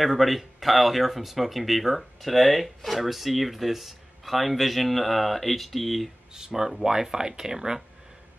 Hey everybody, Kyle here from Smoking Beaver. Today I received this Heimvision uh, HD smart Wi-Fi camera.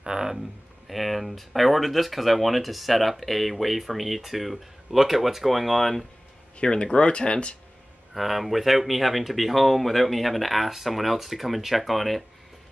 Um, and I ordered this because I wanted to set up a way for me to look at what's going on here in the grow tent um, without me having to be home, without me having to ask someone else to come and check on it,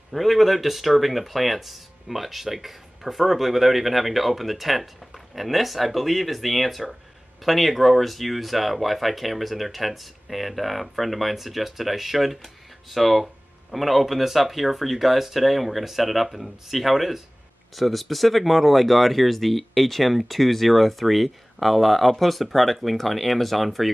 and really without disturbing the plants much, like preferably without even having to open the tent. And this, I believe, is the answer plenty of growers use uh, Wi-Fi cameras in their tents and uh, a friend of mine suggested I should. So I'm gonna open this up here for you guys today and we're gonna set it up and see how it is. So the specific model I got here is the HM203. I'll, uh, I'll post the product link on Amazon for you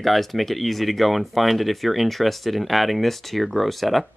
guys to make it easy to go and find it if you're interested in adding this to your grow setup.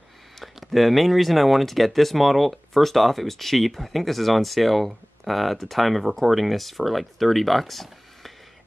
The main reason I wanted to get this model, first off, it was cheap. I think this is on sale uh, at the time of recording this for like 30 bucks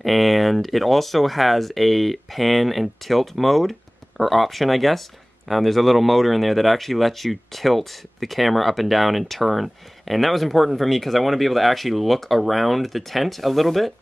and it also has a pan and tilt mode or option I guess. Um, there's a little motor in there that actually lets you tilt the camera up and down and turn. And that was important for me because I want to be able to actually look around the tent a little bit.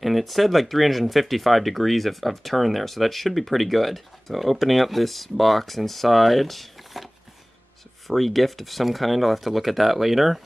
And it said like 355 degrees of, of turn there so that should be pretty good. So opening up this box inside. It's a free gift of some kind. I'll have to look at that later.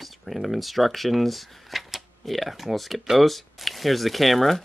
Just random instructions yeah, we'll skip those. Here's the camera.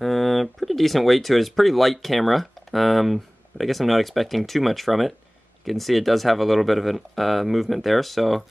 Uh, pretty decent weight to it. It's a pretty light camera, um, but I guess I'm not expecting too much from it. You can see it does have a little bit of a uh, movement there, so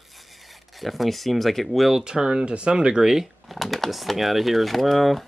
definitely seems like it will turn to some degree. Get this thing out of here as well.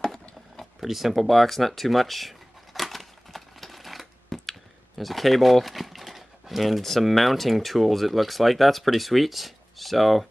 Pretty simple box, not too much. There's a cable and some mounting tools it looks like. That's pretty sweet. So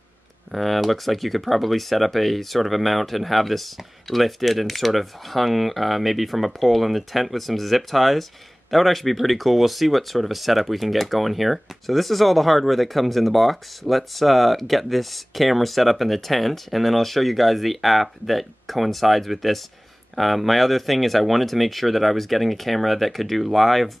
uh, looks like you could probably set up a sort of a mount and have this lifted and sort of hung uh, maybe from a pole in the tent with some zip ties. That would actually be pretty cool. We'll see what sort of a setup we can get going here. So this is all the hardware that comes in the box. Let's uh, get this camera set up in the tent and then I'll show you guys the app that coincides with this. Um, my other thing is I wanted to make sure that I was getting a camera that could do live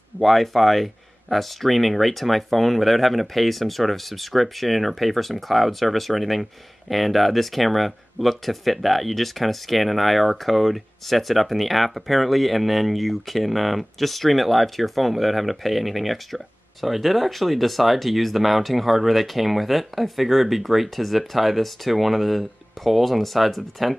Wi-Fi uh, streaming right to my phone without having to pay some sort of subscription or pay for some cloud service or anything. And uh, this camera looked to fit that. You just kind of scan an IR code, sets it up in the app apparently, and then you can um, just stream it live to your phone without having to pay anything extra. So I did actually decide to use the mounting hardware that came with it. I figure it'd be great to zip tie this to one of the poles on the sides of the tent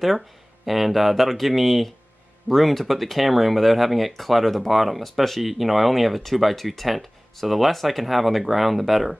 there, and uh, that'll give me room to put the camera in without having it clutter the bottom, especially, you know, I only have a 2x2 tent. So the less I can have on the ground, the better.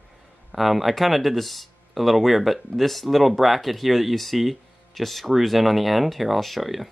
Um, I kind of did this a little weird, but this little bracket here that you see just screws in on the end. Here, I'll show you.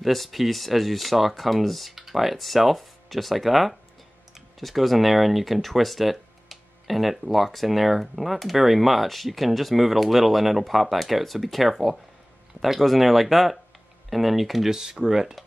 This piece, as you saw, comes by itself, just like that. Just goes in there and you can twist it and it locks in there. Not very much. You can just move it a little and it'll pop back out, so be careful. That goes in there like that, and then you can just screw it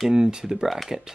into the bracket.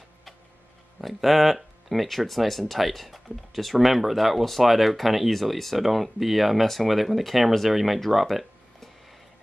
Like that and make sure it's nice and tight. Just remember that will slide out kind of easily, so don't be uh, messing with it. When the camera's there, you might drop it.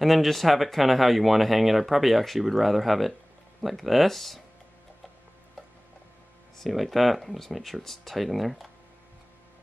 And then just have it kind of how you want to hang it. I probably actually would rather have it like this. See, like that. Just make sure it's tight in there.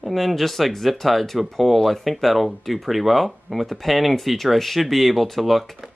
And then just like zip tied to a pole, I think that'll do pretty well. And with the panning feature, I should be able to look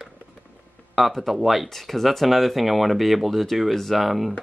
up at the light, because that's another thing I want to be able to do is, um,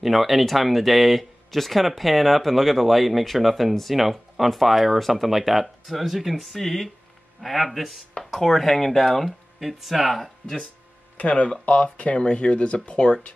you know, any time in the day, just kind of pan up and look at the light and make sure nothing's, you know, on fire or something like that. So as you can see, I have this cord hanging down. It's uh, just kind of off camera here. There's a port.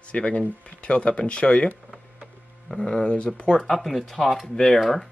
See if I can tilt up and show you. Uh, there's a port up in the top there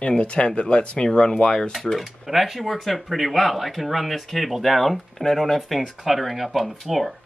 in the tent that lets me run wires through. It actually works out pretty well. I can run this cable down and I don't have things cluttering up on the floor.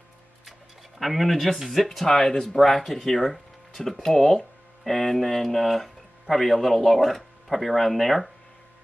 I'm gonna just zip tie this bracket here to the pole and then uh, probably a little lower, probably around there.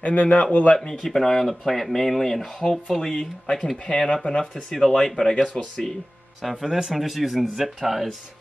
And then that will let me keep an eye on the plant mainly, and hopefully I can pan up enough to see the light, but I guess we'll see. So for this, I'm just using zip ties.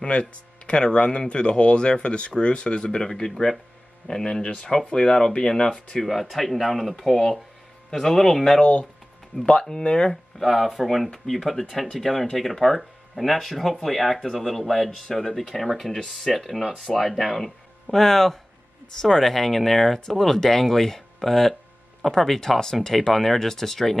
I'm gonna kind of run them through the holes there for the screws so there's a bit of a good grip. And then just hopefully that'll be enough to uh, tighten down on the pole. There's a little metal button there uh, for when you put the tent together and take it apart. And that should hopefully act as a little ledge so that the camera can just sit and not slide down. Well, it's sort of hanging there. It's a little dangly, but I'll probably toss some tape on there just to straighten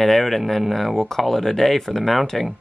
it out and then uh, we'll call it a day for the mounting.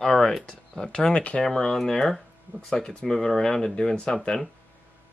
Alright, I've turned the camera on there. Looks like it's moving around and doing something.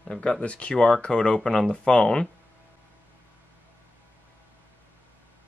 I've got this QR code open on the phone.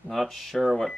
Not sure what...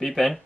Beeping.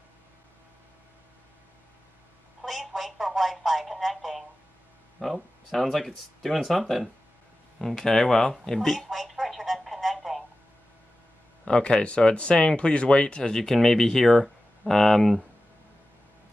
Please wait for Wi-Fi connecting. Oh, sounds like it's doing something. Okay, well, it Please wait for internet connecting. Okay, so it's saying please wait, as you can maybe hear. Um,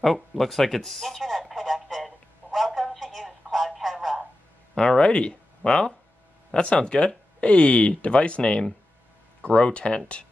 oh, looks like it's Internet connected. Welcome to use cloud camera. Alrighty. Well, that sounds good. Hey, device name, Grow Tent.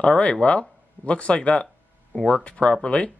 All right, well, looks like that worked properly.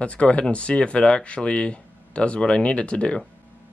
Let's go ahead and see if it actually does what I need it to do.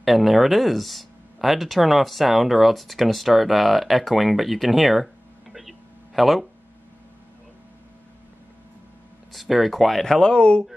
And there it is. I had to turn off sound, or else it's going to start uh, echoing, but you can hear. Hello. It's. Very quiet. Hello.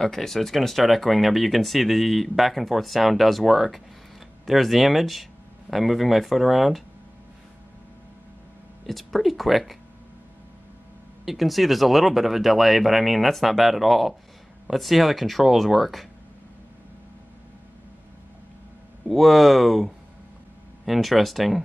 Okay, so it's going to start echoing there, but you can see the back and forth sound does work. There's the image. I'm moving my foot around. It's pretty quick. You can see there's a little bit of a delay, but I mean, that's not bad at all. Let's see how the controls work. Whoa. Interesting.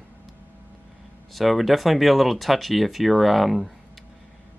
So it would definitely be a little touchy if you're um,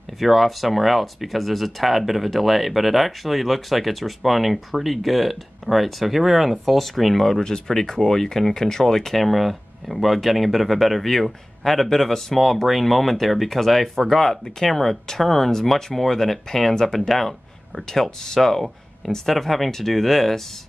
if you're off somewhere else because there's a tad bit of a delay, but it actually looks like it's responding pretty good. All right, so here we are in the full screen mode, which is pretty cool. You can control the camera while getting a bit of a better view. I had a bit of a small brain moment there because I forgot the camera turns much more than it pans up and down or tilts. So instead of having to do this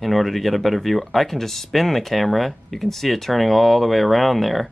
in order to get a better view, I can just spin the camera. You can see it turning all the way around there.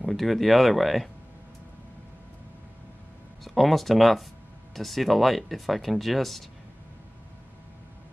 We'll do it the other way. It's almost enough to see the light if I can just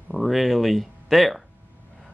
really there.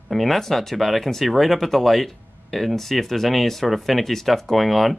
I mean that's not too bad. I can see right up at the light and see if there's any sort of finicky stuff going on.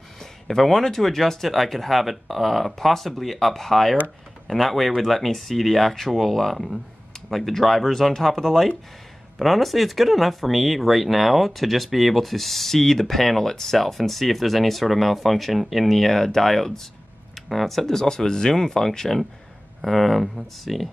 If I wanted to adjust it, I could have it uh, possibly up higher, and that way it would let me see the actual um, like the drivers on top of the light. But honestly, it's good enough for me right now to just be able to see the panel itself and see if there's any sort of malfunction in the uh, diodes. Now it said there's also a zoom function. Um, let's see.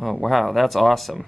Oh wow, that's awesome.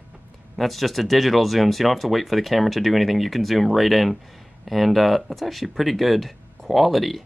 That's just a digital zoom, so you don't have to wait for the camera to do anything. You can zoom right in, and uh, that's actually pretty good quality.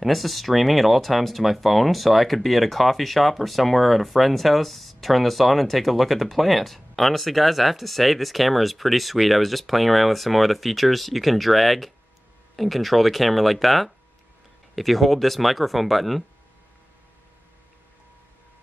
And this is streaming at all times to my phone, so I could be at a coffee shop or somewhere at a friend's house, turn this on and take a look at the plant. Honestly guys, I have to say this camera is pretty sweet. I was just playing around with some more of the features. You can drag and control the camera like that. If you hold this microphone button,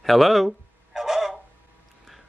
hello, Hello.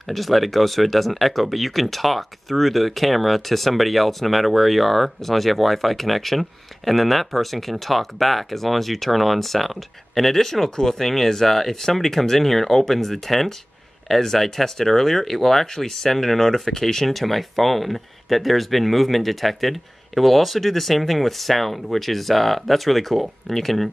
I just let it go so it doesn't echo, but you can talk through the camera to somebody else no matter where you are, as long as you have Wi-Fi connection, and then that person can talk back as long as you turn on sound. An additional cool thing is uh, if somebody comes in here and opens the tent, as I tested earlier, it will actually send a notification to my phone that there's been movement detected. It will also do the same thing with sound, which is, uh, that's really cool. And you can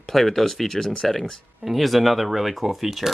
play with those features and settings. And here's another really cool feature.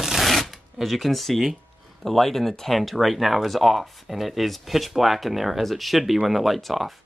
As you can see, the light in the tent right now is off, and it is pitch black in there, as it should be when the light's off.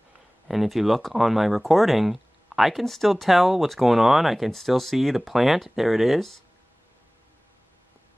And if you look on my recording, I can still tell what's going on. I can still see the plant. There it is.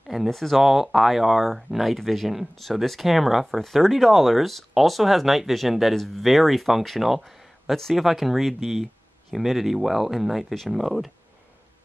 And this is all IR night vision. So this camera for $30 also has night vision that is very functional. Let's see if I can read the humidity well in night vision mode.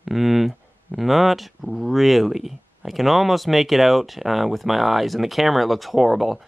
Mm, not really. I can almost make it out uh, with my eyes. And the camera, it looks horrible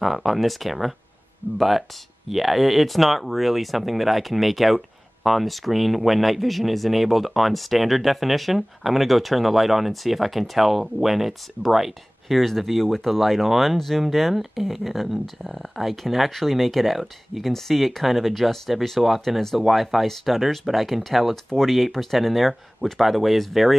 uh, on this camera. But yeah, it's not really something that I can make out on the screen when night vision is enabled on standard definition. I'm going to go turn the light on and see if I can tell when it's bright. Here's the view with the light on, zoomed in, and uh, I can actually make it out. You can see it kind of adjusts every so often as the Wi-Fi stutters, but I can tell it's 48% in there, which by the way is very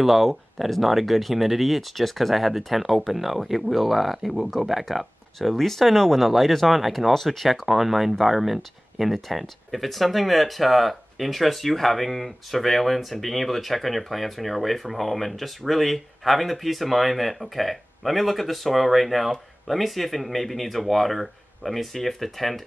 low. That is not a good humidity. It's just because I had the tent open though. It will, uh, it will go back up. So at least I know when the light is on. I can also check on my environment in the tent. If it's something that uh, interests you, having surveillance and being able to check on your plants when you're away from home, and just really having the peace of mind that, okay, let me look at the soil right now. Let me see if it maybe needs a water. Let me see if the tent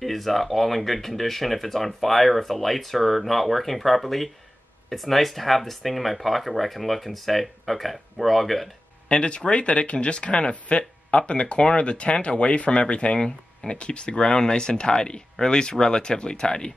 is uh, all in good condition, if it's on fire, if the lights are not working properly. it's nice to have this thing in my pocket where I can look and say, okay, we're all good. And it's great that it can just kind of fit up in the corner of the tent away from everything and it keeps the ground nice and tidy, or at least relatively tidy.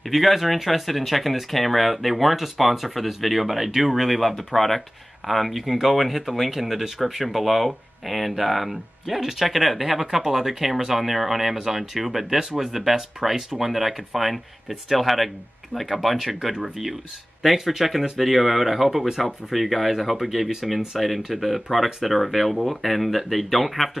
If you guys are interested in checking this camera out, they weren't a sponsor for this video, but I do really love the product. Um, you can go and hit the link in the description below and um, yeah, just check it out. They have a couple other cameras on there on Amazon too, but this was the best priced one that I could find that still had a like a bunch of good reviews. Thanks for checking this video out. I hope it was helpful for you guys. I hope it gave you some insight into the products that are available and that they don't have to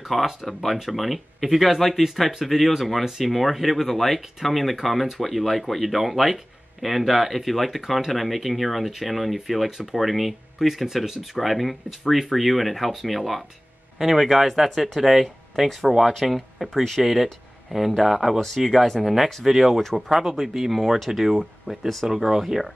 cost a bunch of money. If you guys like these types of videos and want to see more, hit it with a like. Tell me in the comments what you like, what you don't like. And uh, if you like the content I'm making here on the channel and you feel like supporting me, please consider subscribing. It's free for you and it helps me a lot. Anyway, guys, that's it today. Thanks for watching. I appreciate it. And uh, I will see you guys in the next video, which will probably be more to do with this little girl here.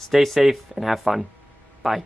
Stay safe and have fun. Bye.